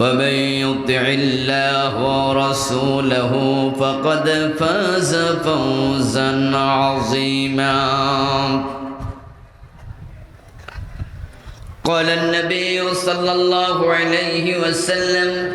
ومن يطع الله ورسوله فقد فاز فوزا عظيما. قال النبي صلى الله عليه وسلم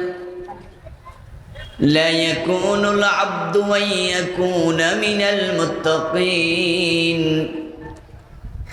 لا يكون العبد وان يكون من المتقين.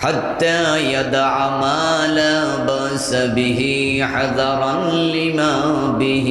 حتى يدع ما لا باس به حذرا لما به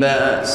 باس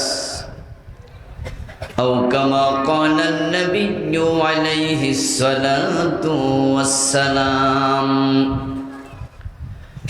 أو كما قال النبي عليه الصلاة والسلام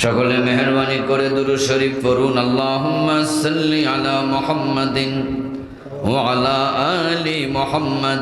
সকলে মেহরবানি করে দুরু শরীফ পড়ুন আল্লাহুম্মা সাল্লি আলা মুহাম্মাদিন ওয়া আলা আলি মুহাম্মাদ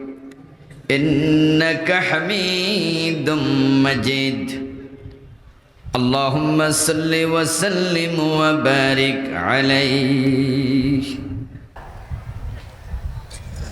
إنك حميد مجيد اللهم صل وسلم وبارك عليه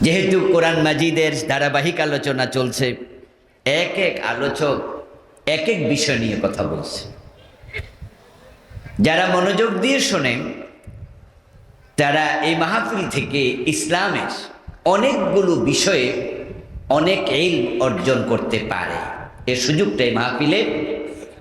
যেহেতু কোরআন মাজিদের ধারাবাহিক আলোচনা চলছে এক এক আলোচক এক এক বিষয় নিয়ে কথা বলছে যারা মনোযোগ দিয়ে শোনেন তারা এই মাহফিল থেকে ইসলামের অনেকগুলো বিষয়ে অনেক এই অর্জন করতে পারে। এর সুযোগটাই মাহফিলে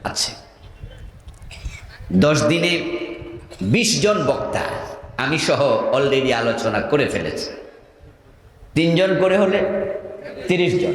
আছে। দশ দিনে বিশ জন বক্তা আমি সহ অলরেডি আলোচনা করে ফেলেছি। তিনজন করে হলে তিরিশ জন।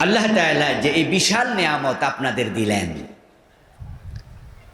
আল্লাহ তাআলা যে এই বিশাল নিয়ামত আপনাদের দিলেন,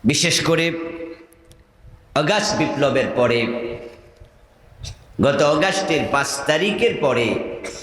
বিশেষ করে অগাস্ট বিপ্লবের পরে গত অগাস্টের পাঁচ তারিখের পরে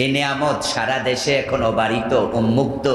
এ নিয়ামত সারা দেশে এখন অবারিত উন্মুক্ত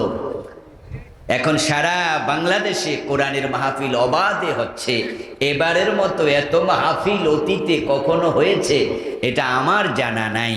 এখন সারা বাংলাদেশে কোরআনের মাহফিল অবাধে হচ্ছে। এবারের মতো এত মাহফিল অতীতে কখনো হয়েছে, এটা আমার জানা নাই।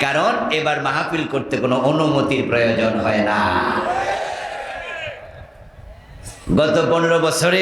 কারণ এবার মাহফিল করতে কোনো অনুমতির প্রয়োজন হয় না। গত পনেরো বছরে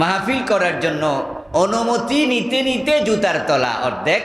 মাহফিল করার জন্য অনুমতি নিতে নিতে জুতার তলা অর্ধেক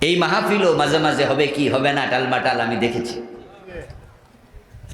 এই মাহফিলও মাঝে মাঝে হবে কি? হবে না? টালমাটাল আমি দেখেছি।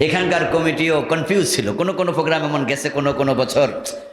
এখানকার কমিটিও কনফিউজ ছিল। কোনো কোনো প্রোগ্রাম এমন গেছে কোনো কোনো বছর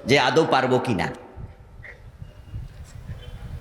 যে আদৌ পারব কি না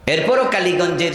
এরপরও কালীগঞ্জের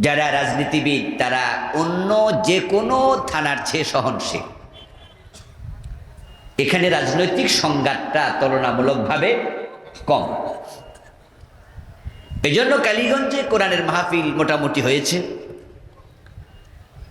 যারা রাজনীতিবিদ, তারা অন্য যে কোনো থানার চেয়ে সহনশীল। এখানে রাজনৈতিক সংঘাতটা তুলনামূলকভাবে কম। এই জন্য কালীগঞ্জে কোরআনের মাহফিল মোটামুটি হয়েছে।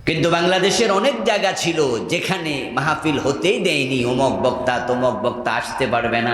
কিন্তু বাংলাদেশের অনেক জায়গা ছিল যেখানে মাহফিল হতেই দেয়নি। অমক বক্তা, তমক বক্তা আসতে পারবে না।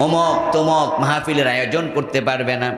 অমক, তমক মাহফিলের আয়োজন করতে পারবে না।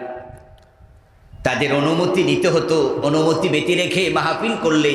তাদের অনুমতি নিতে হতো। অনুমতি বেঁধে রেখে মাহফিল করলে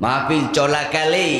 মাহফিল চলাকালেই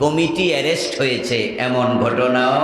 কমিটি অ্যারেস্ট হয়েছে এমন ঘটনাও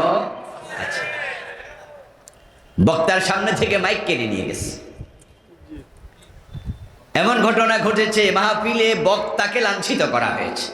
আছে। বক্তার সামনে থেকে মাইক কেড়ে নিয়ে গেছে। এমন ঘটনা ঘটেছে, মাহফিলে বক্তাকে লাঞ্ছিত করা হয়েছে।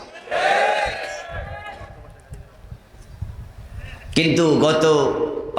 কিন্তু গত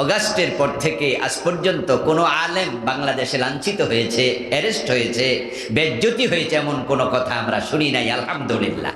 অগাস্টের পর থেকে আজ পর্যন্ত কোনো আলেম বাংলাদেশে লাঞ্ছিত হয়েছে, অ্যারেস্ট হয়েছে, বেজ্জতি হয়েছে এমন কোনো কথা আমরা শুনি নাই, আলহামদুলিল্লাহ।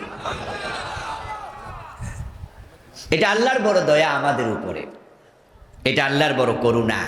এটা আল্লাহর বড় দয়া আমাদের উপরে। এটা আল্লাহর বড় করুণা।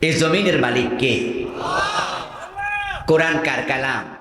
এই জমিনের মালিক কে? কোরআন কার কালাম?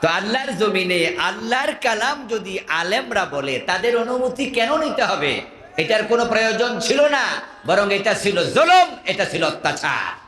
তো আল্লাহর জমিনে আল্লাহর কালাম যদি আলেমরা বলে, তাদের অনুমতি কেন নিতে হবে? এটার কোনো প্রয়োজন ছিল না, বরং এটা ছিল জুলুম, এটা ছিল অত্যাচার।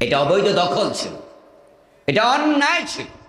এটা অবৈধ দখল ছিল। এটা অন্যায় ছিল।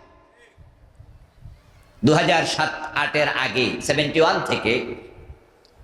দু হাজার সাত আটের আগে সেভেন্টি ওয়ান থেকে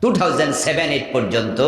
টু থাউজেন্ড সেভেন এইট পর্যন্ত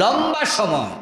লম্বা সময়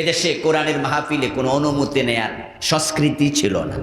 এদেশে কোরআনের মাহফিলে কোনো অনুমতি নেয়ার সংস্কৃতি ছিল না।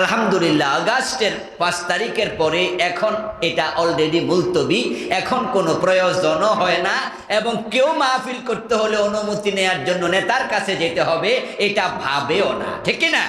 আলহামদুলিল্লাহ, আগস্টের পাঁচ তারিখের পরে এখন এটা অলরেডি মুলতবি, এখন কোনো প্রয়োজনও হয় না এবং কেউ মাহফিল করতে হলে অনুমতি নেয়ার জন্য নেতার কাছে যেতে হবে, এটা ভাবেও না, ঠিক না?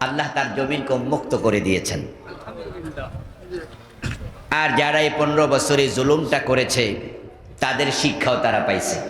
আল্লাহ তার জমিনকে মুক্ত করে দিয়েছেন। আর যারা এই পনেরো বছরে জুলুমটা করেছে, তাদের শিক্ষাও তারা পাইছে।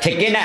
ঠিক না?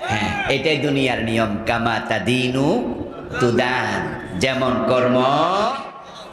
হ্যাঁ এটাই দুনিয়ার নিয়ম। কামা তাদিনু তুদান, যেমন কর্ম,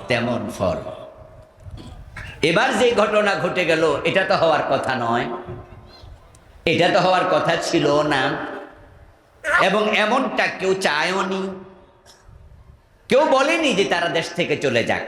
তেমন ফল। এবার যে ঘটনা ঘটে গেল, এটা তো হওয়ার কথা নয়। এটা তো হওয়ার কথা ছিল না। এবং এমনটা কেউ চায়নি কেউ বলেনি যে তারা দেশ থেকে চলে যাক,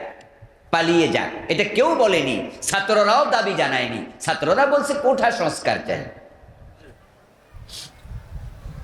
পালিয়ে যাক। এটা কেউ বলেনি। ছাত্ররাও দাবি জানায়নি। ছাত্ররা বলছে, কোঠা সংস্কার চাই।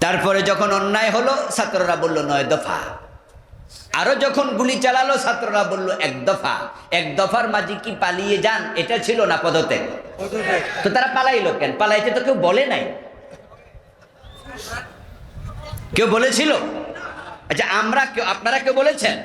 তারপরে যখন অন্যায় হলো, ছাত্ররা বলল, নয় দফা। আরও যখন গুলি চালালো, ছাত্ররা বলল, এক দফা। এক দফার মাঝে কি পালিয়ে যান, এটা ছিল না পদত্যাগ। তো তারা পালাইলো কেন? পালাইতে তো কেউ বলে নাই। কেউ বলেছিল? আচ্ছা আমরা কেউ আপনারা কেউ বলেছেন?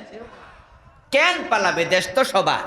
কেন পালাবে দেশ তো সবার?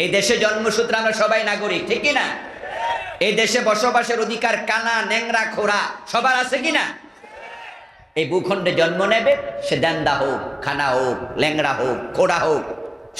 এই দেশে জন্মসূত্রে আমরা সবাই নাগরিক, ঠিক না এই দেশে বসবাসের অধিকার কানা, ন্যাংরা, খোরা, সবার আছে কি না এই ভূখণ্ডে জন্ম নেবে, সে দান্দা হোক, খানা হোক, ল্যাংড়া হোক, খোড়া হোক,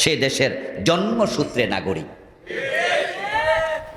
সে দেশের জন্মসূত্রে নাগরিক।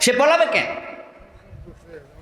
সে বলাবে কেন?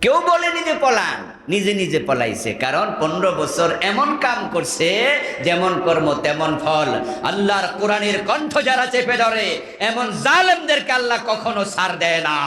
কেউ বলেনি যে পলান, নিজে নিজে পলাইছে। কারণ পনেরো বছর এমন কাম করছে, যেমন কর্ম তেমন ফল। আল্লাহর কোরআনের কণ্ঠ যারা চেপে ধরে, এমন জালেমদেরকে আল্লাহ কখনো সার দেয় না।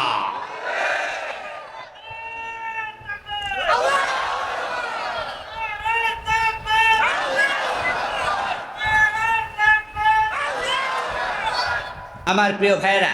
আমার প্রিয় ভাইরা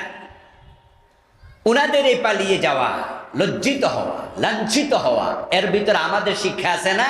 উনাদের এই পালিয়ে যাওয়া লজ্জিত হওয়া, লাঞ্ছিত হওয়া, এর ভিতরে আমাদের শিক্ষা আছে না?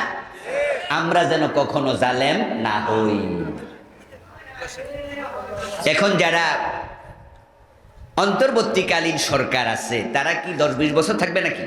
আমরা যেন কখনো জালেম না হই। এখন যারা অন্তর্বর্তীকালীন সরকার আছে, তারা কি দশ বিশ বছর থাকবে নাকি?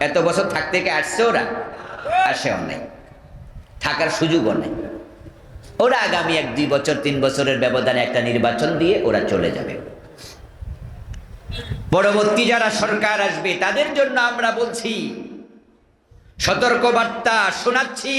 এত বছর থাকতে কি আসছে ওরা? আসেও নেই। থাকার সুযোগও নেই। ওরা আগামী এক, দুই বছর, তিন বছরের ব্যবধানে একটা নির্বাচন দিয়ে ওরা চলে যাবে। পরবর্তী যারা সরকার আসবে, তাদের জন্য আমরা বলছি সতর্ক বার্তা শোনাচ্ছি।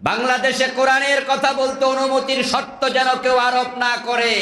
বাংলাদেশে কোরআনের কথা বলতে অনুমতির শর্ত যেন কেউ আরোপ না করে।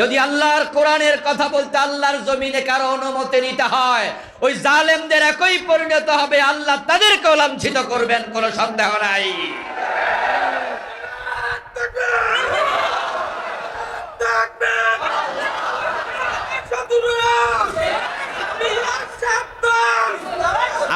যদি আল্লাহর কোরআনের কথা বলতে আল্লাহর জমিনে কারও অনুমতি নিতে হয়, ওই জালেমদের একই পরিণত হবে, আল্লাহ তাদেরকেও লাঞ্ছিত করবেন, কোনো সন্দেহ নাই।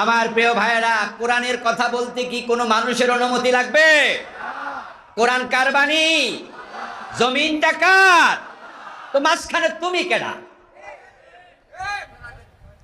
আমার প্রিয় ভাইয়েরা, কোরআনের কথা বলতে কি কোনো মানুষের অনুমতি লাগবে? কোরআন কার বাণী? জমিনটা কার? তো মাঝখানে তুমি কেনা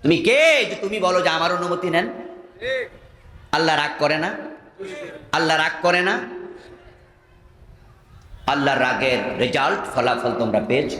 তুমি কে? যে তুমি বলো যে আমার অনুমতি নেন। আল্লাহ রাগ করে না? আল্লাহ রাগ করে না? আল্লাহর রাগের রেজাল্ট ফলাফল তোমরা পেয়েছ।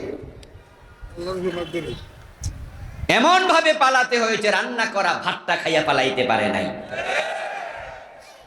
এমন ভাবে পালাতে হয়েছে, রান্না করা, ভাতটা খাইয়া পালাইতে পারে নাই।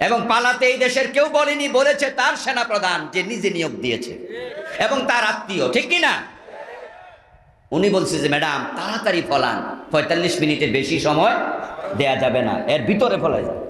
এবং পালাতে এই দেশের কেউ বলেনি, বলেছে তার সেনা প্রধান যে নিজে নিয়োগ দিয়েছে, এবং তার আত্মীয়, ঠিক কি না? উনি বলছে যে, ম্যাডাম, তাড়াতাড়ি ফলান, পঁয়তাল্লিশ মিনিটের বেশি সময় দেয়া যাবে না, এর ভিতরে ফলা যায়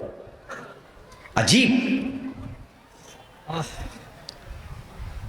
আজীব।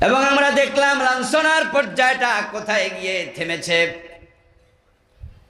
এবং আমরা দেখলাম লাঞ্ছনার পর্যায়টা কোথায় গিয়ে থেমেছে?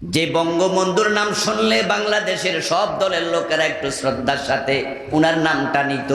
যে বঙ্গবন্ধুর নাম শুনলে বাংলাদেশের সব দলের লোকেরা একটু শ্রদ্ধার সাথে উনার নামটা নিত।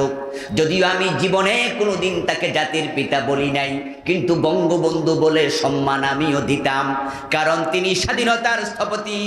যদিও আমি জীবনে কোনোদিন তাকে জাতির পিতা বলি নাই, কিন্তু বঙ্গবন্ধু বলে সম্মান আমিও দিতাম, কারণ তিনি স্বাধীনতার স্থপতি।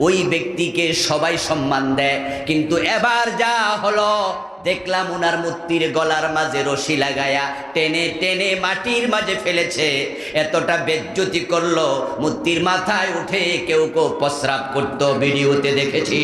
ওই ব্যক্তিকে সবাই সম্মান দেয়, কিন্তু এবার যা হলো দেখলাম ওনার মূর্তির গলার মাঝে রশি লাগায়া টেনে টেনে মাটির মাঝে ফেলেছে। এতটা বেজ্জতি করল, মূর্তির মাথায় উঠে কেউ কেউ প্রস্রাব করতো ভিডিওতে দেখেছি।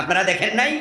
আপনারা দেখেন নাই?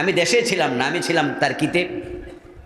আমি দেশে ছিলাম না, আমি ছিলাম তার্কিতে।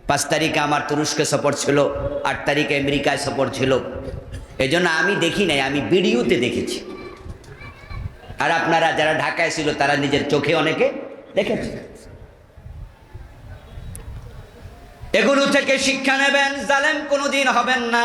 পাঁচ তারিখে আমার তুরস্কে সফর ছিল, আট তারিখে আমেরিকায় সফর ছিল। এই জন্য আমি দেখি নাই, আমি ভিডিওতে দেখেছি। আর আপনারা যারা ঢাকায় ছিল, তারা নিজের চোখে অনেকে দেখেছে। এগুলো থেকে শিক্ষা নেবেন, জালেম কোনোদিন হবেন না।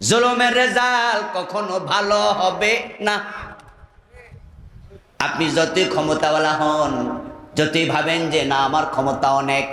জুলুমের রেজাল্ট কখনো ভালো হবে না। আপনি যতই ক্ষমতাওয়ালা হন, যতই ভাবেন যে, না, আমার ক্ষমতা অনেক।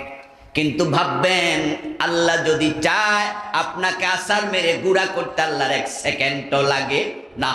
কিন্তু ভাববেন, আল্লাহ যদি চায়, আপনাকে আসার মেরে গুড়া করতে আল্লাহর এক সেকেন্ডও লাগে না।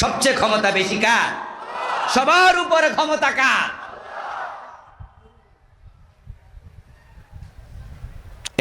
সবচেয়ে ক্ষমতা বেশি কার? সবার উপরে ক্ষমতা কার?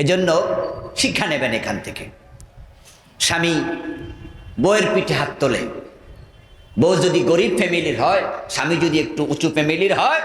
এজন্য শিক্ষা নেবেন এখান থেকে। স্বামী বইয়ের পিঠে হাত তোলে। বউ যদি গরিব ফ্যামিলির হয়, স্বামী যদি একটু উঁচু ফ্যামিলির হয়,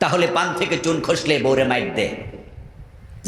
তাহলে পান থেকে চুন খসলে বউরে মাইট দেয়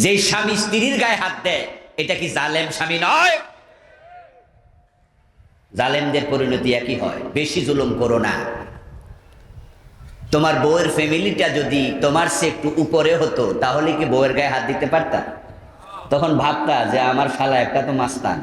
যেই স্বামী স্ত্রীর গায়ে হাত দেয়, এটা কি জালেম স্বামী নয়? জালেমদের পরিণতি একই হয়। বেশি জুলুম করো না। তোমার বউয়ের ফ্যামিলিটা যদি তোমার সে একটু উপরে হতো, তাহলে কি বউয়ের গায়ে হাত দিতে পারতা? তখন ভাবতা যে আমার শালা একটা তো মাস্তান।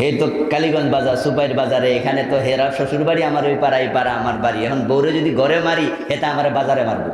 হে তো কালীগঞ্জ বাজার, সুপাইর বাজারে, এখানে তো হেরা শ্বশুর বাড়ি আমার ওই পাড়া এই পাড়া আমার বাড়ি। এখন বউরে যদি ঘরে মারি হেতা আমার বাজারে মারবো।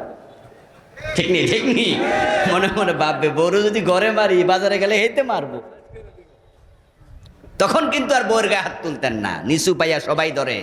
ঠিক নেই ঠিক নেই মনে মনে ভাববে, বউরে যদি ঘরে মারি, বাজারে গেলে হেতে মারবো। তখন কিন্তু আর বউয়ের গায়ে হাত তুলতেন না। নিচু পাইয়া সবাই ধরে।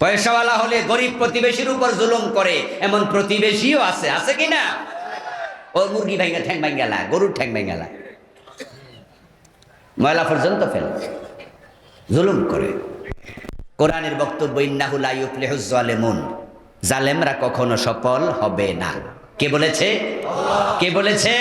পয়সাওয়ালা হলে গরিব প্রতিবেশীর উপর জুলুম করে, এমন প্রতিবেশীও আছে। আছে কি না? ও মুরগি ভেঙে ঠ্যাং ভেঙ্গেলা গরুর ঠ্যাং ভেঙ্গেলা ময়লা পর্যন্ত ফেলে। জুলুম করে। কোরআনের বক্তব্য ইন্নাহুল জালেমরা কখনো সফল হবে না। কে বলেছে? কে বলেছে?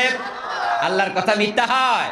আল্লাহর কথা মিথ্যা হয়।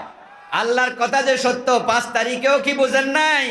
আল্লাহর কথা যে সত্য, পাঁচ তারিখেও কি বুঝেন নাই?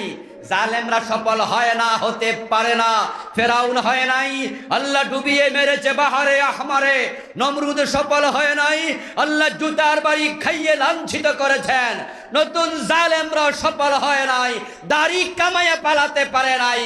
জালেমরা সফল হয় না, হতে পারে না, ফেরাউন হয় নাই, আল্লাহ ডুবিয়ে মেরেছে বাহারে, আহমারে, নমরুদ সফল হয় নাই, আল্লাহ জুতার বাড়ি খাইয়ে লাঞ্ছিত করেছেন, নতুন জালেমরা সফল হয় নাই, দাড়ি কামাইয়া পালাতে পারে নাই,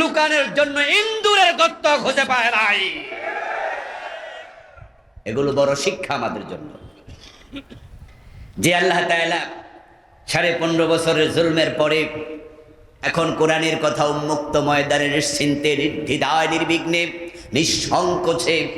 লুকানের জন্য ইন্দুরের গত্ত খুঁজে পায় নাই। এগুলো বড় শিক্ষা আমাদের জন্য। যে আল্লাহ তাআলা সাড়ে পনেরো বছরের জুলমের পরে এখন কোরআনের কথা উন্মুক্ত ময়দানের নিশ্চিন্তে, নির্দ্বিধায়, নির্বিঘ্নে, নিঃসংকোচে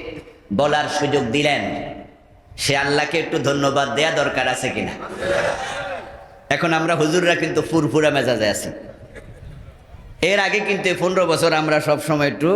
বলার সুযোগ দিলেন। সে আল্লাহকে একটু ধন্যবাদ দেয়া দরকার আছে কিনা? এখন আমরা হুজুররা কিন্তু ফুরফুরা মেজাজে আছি। এর আগে কিন্তু পনেরো বছর আমরা সব সময় একটু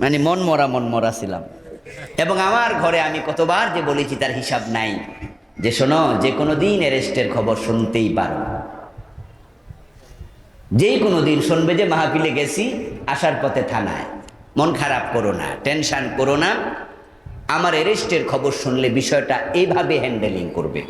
মানে মন মরা মন মরা ছিলাম। এবং আমার ঘরে আমি কতবার যে বলেছি তার হিসাব নাই। যে শোনো, যে কোনো দিন অ্যারেস্টের খবর শুনতেই পারো। যেই কোনো দিন শুনবে যে মাহফিলে গেছি, আসার পথে থানায়। মন খারাপ করো না, টেনশন করো না। আমার অ্যারেস্টের খবর শুনলে বিষয়টা এইভাবে হ্যান্ডেলিং করবে।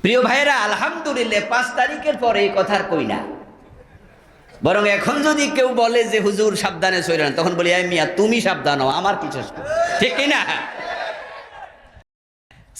প্রিয় ভাইরা আলহামদুলিল্লাহ, পাঁচ তারিখের পরে এই কথার কই না। বরং এখন যদি কেউ বলে যে, হুজুর, সাবধানে সইলেন তখন বলি "এই মিয়া, তুমি সাবধান হও, আমার কিছু ঠিক না?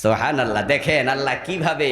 সোহান আল্লাহ দেখেন আল্লাহ কিভাবে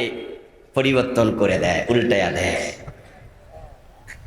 পরিবর্তন করে দেয় উল্টায়া দেয়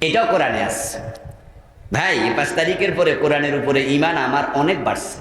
এটাও কোরআনে আসছে ভাই এই পাঁচ তারিখের পরে কোরআনের উপরে ইমান আমার অনেক বাড়ছে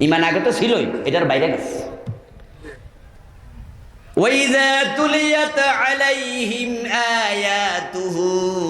ইমান আগে তো ছিলই এটার বাইরে গেছে وإذا تليت عليهم آياته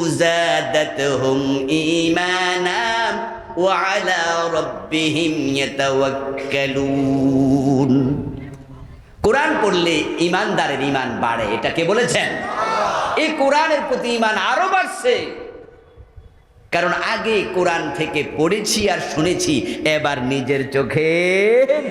زادتهم إيمانا وعلى ربهم يتوكلون কোরআন পড়লে ইমানদারের ইমান বাড়ে এটা কে বলেছেন? এই কোরআনের প্রতি ইমান আরও বাড়ছে। কারণ আগে কোরআন থেকে পড়েছি আর শুনেছি এবার নিজের চোখে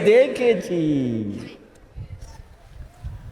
দেখেছি।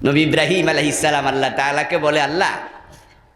নবী ইব্রাহিম আলহিসাম আল্লাহ তালাকে বলে আল্লাহ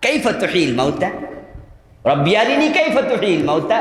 কৈফতুহিল মৌতা রব্বিয়ারিনি কৈফতুহিল মৌতা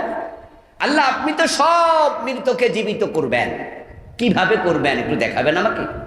আল্লাহ আপনি তো সব মৃতকে জীবিত করবেন। কীভাবে করবেন একটু দেখাবেন আমাকে?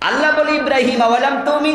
আল্লাহ বলে ইব্রাহিম আওয়ালাম তুমি?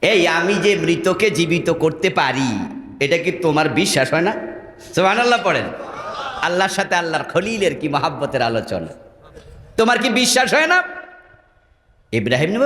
এই আমি যে মৃতকে জীবিত করতে পারি এটা কি তোমার বিশ্বাস হয় না? সোহান আল্লাহ পড়েন। আল্লাহর সাথে আল্লাহর খলিলের কি মহাব্বতের আলোচনা? তোমার কি বিশ্বাস হয় না? ইব্রাহিম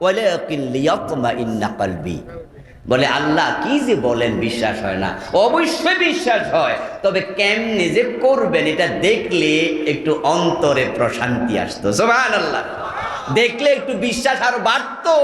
বলে, কলবি। বলে আল্লাহ কি যে বলেন বিশ্বাস হয় না। অবশ্যই বিশ্বাস হয় তবে কেমনে যে করবেন এটা দেখলে একটু অন্তরে প্রশান্তি আসতো। সোভান আল্লাহ দেখলে একটু বিশ্বাস আরও বাড়তো।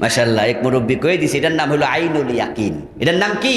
মাসাল্লাহ এক মুরব্বী কয়ে দিছে এটার নাম হলো আইনুল ইয়াকিন। এটার নাম কি?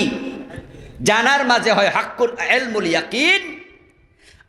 জানার মাঝে হয় হাক্কুল এলমুল ইয়াকিন।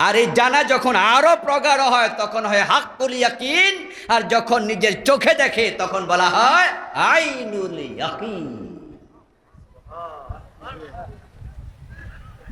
আর এই জানা যখন আরও প্রগাঢ় হয়, তখন হয় হাক্কুল ইয়াকিন, আর যখন নিজের চোখে দেখে, তখন বলা হয় আইনুল ইয়াকিন।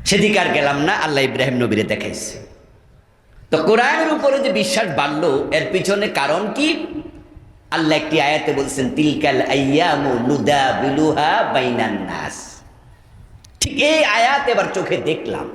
সেদিকে আর গেলাম না, আল্লাহ ইব্রাহিম নবীরে দেখাইছে। তো কোরআনের উপরে যে বিশ্বাস বাড়লো, এর পিছনে কারণ কি? আল্লাহ একটি আয়াতে বলছেন, তিলকাল আইয়ামু নুদা বিলুহা বাইনান নাস। ঠিক এই আয়াত এবার চোখে দেখলাম।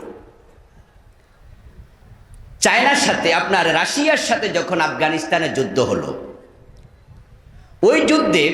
চায়নার সাথে, আপনার রাশিয়ার সাথে যখন আফগানিস্তানে যুদ্ধ হলো, ওই যুদ্ধে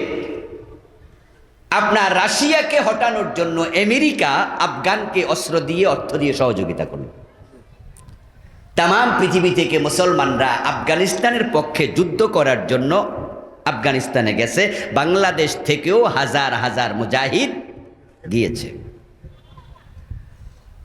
আপনার রাশিয়াকে হটানোর জন্য আমেরিকা আফগানকে অস্ত্র দিয়ে, অর্থ দিয়ে সহযোগিতা করল। তাম পৃথিবী থেকে মুসলমানরা আফগানিস্তানের পক্ষে যুদ্ধ করার জন্য আফগানিস্তানে গেছে। বাংলাদেশ থেকেও হাজার হাজার মুজাহিদ গিয়েছে।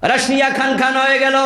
রাশিয়া খান খান হয়ে গেল।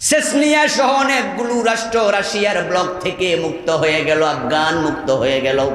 সেসনিয়া সহ অনেকগুলো রাষ্ট্র রাশিয়ার ব্লক থেকে মুক্ত হয়ে গেল, আফগান মুক্ত হয়ে গেল।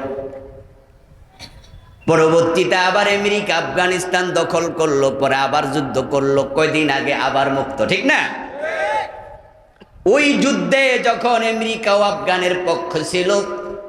পরবর্তীতে আবার আমেরিকা, আফগানিস্তান দখল করল, পরে আবার যুদ্ধ করল, কয়দিন আগে আবার মুক্ত, ঠিক না? ওই যুদ্ধে যখন আমেরিকা ও আফগানের পক্ষ ছিল,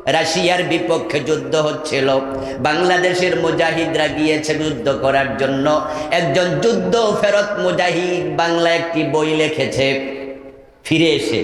রাশিয়ার বিপক্ষে যুদ্ধ হচ্ছিল। বাংলাদেশের মুজাহিদরা গিয়েছে যুদ্ধ করার জন্য। একজন যুদ্ধ ফেরত মুজাহিদ বাংলা একটি বই লিখেছে ফিরে এসে।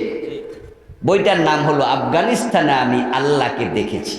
বইটার নাম হলো আফগানিস্তানে আমি আল্লাহকে দেখেছি।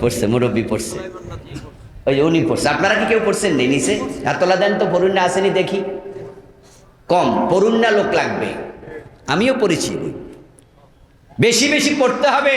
পড়ছে। মুরব্বী পড়ছে। ওই যে উনি পড়ছে। আপনারা কি কেউ পড়ছেন নি নিচে? হাতলা দেন তো পড়ুন্না আসেনি দেখি। কম পড়ুন্না লোক লাগবে। আমিও পড়েছি। বেশি বেশি পড়তে হবে।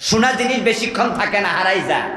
শোনা জিনিস বেশিক্ষণ থাকে না হারাই যায়।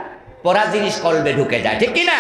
পড়া জিনিস কলবে ঢুকে যায় ঠিক কি না?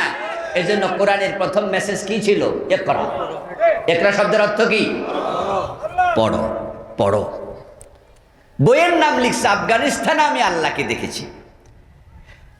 এই জন্য কোরআনের প্রথম মেসেজ কি ছিল? একরা। একরা শব্দের অর্থ কি? পড়ো পড়ো। বইয়ের নাম লিখছে, আফগানিস্তানে আমি আল্লাহকে দেখেছি।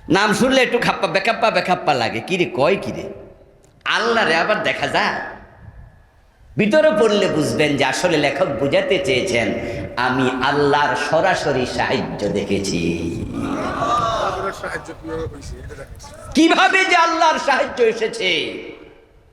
নাম শুনলে একটু খাপ্পা বেকাপ্পা বেকাপ্পা লাগে। কিরে কয় কিরে আল্লাহ রে, আবার দেখা যায়। ভিতরে পড়লে বুঝবেন যে আসলে লেখক বুঝাতে চেয়েছেন, আমি আল্লাহর সরাসরি সাহায্য দেখেছি। কীভাবে যে আল্লাহর সাহায্য এসেছে?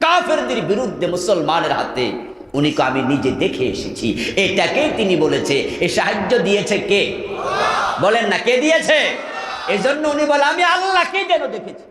কাফেরদের বিরুদ্ধে মুসলমানের হাতে। উনি কো আমি নিজে দেখে এসেছি। এটাকে তিনি বলেছে। এই সাহায্য দিয়েছে কে? বলেন না, কে দিয়েছে? এই জন্য উনি বলে, আমি আল্লাহকে যেন দেখেছি।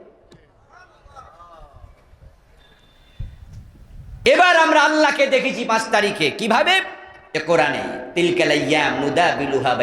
এবার আমরা আল্লাহকে দেখেছি পাঁচ তারিখে। কীভাবে? এ কোরআনে তিলকালাইয়া মুদা বিলুহা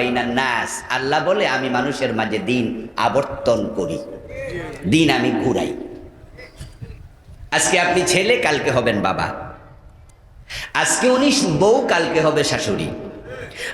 নাস আল্লাহ বলে, আমি মানুষের মাঝে দিন আবর্তন করি, দিন আমি ঘুরাই। আজকে আপনি ছেলে, কালকে হবেন বাবা। আজকে উনি বউ, কালকে হবে শাশুড়ি।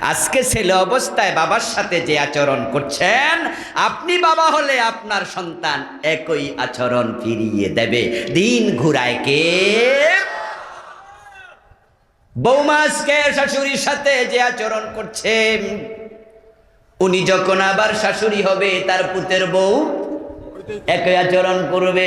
আজকে ছেলে অবস্থায় বাবার সাথে যে আচরণ করছেন, আপনি বাবা হলে আপনার সন্তান একই আচরণ ফিরিয়ে দেবে। দিন ঘুরায় কে? বৌমা আজকে শাশুড়ির সাথে যে আচরণ করছে, উনি যখন আবার শাশুড়ি হবে, তার পুতের বউ একই আচরণ করবে।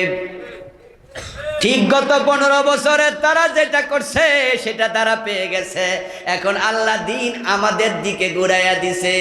ঠিক গত পনেরো বছরে তারা যেটা করছে, সেটা তারা পেয়ে গেছে। এখন আল্লাহ দিন আমাদের দিকে ঘুরাইয়া দিছে।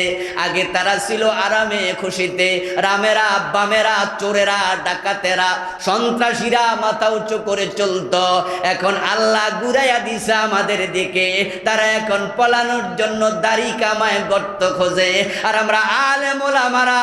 আগে তারা ছিল আরামে, খুশিতে। রামেরা, বামেরা, চোরেরা, ডাকাতেরা, সন্ত্রাসীরা মাথা উঁচু করে চলতো। এখন আল্লাহ ঘুরাইয়া দিছে আমাদের দিকে। তারা এখন পলানোর জন্য দাড়ি কামায় গর্ত খোঁজে। আর আমরা আলেম ওলামারা,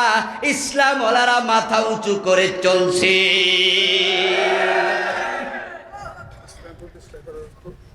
ইসলাম ওলারা মাথা উঁচু করে চলছি।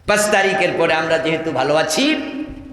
পাঁচ তারিখের পরে আমরা যেহেতু ভালো আছি,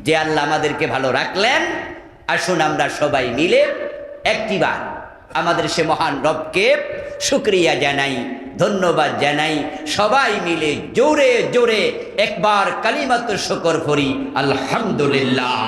যে আল্লাহ আমাদেরকে ভালো রাখলেন, আসুন আমরা সবাই মিলে একটিবার আমাদের সে মহান রবকে শুক্রিয়া জানাই, ধন্যবাদ জানাই, সবাই মিলে জোরে জোরে একবার কালিমাত্র শকর করি, আলহামদুলিল্লাহ।